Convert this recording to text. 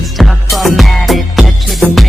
Stop top formatted, touch it.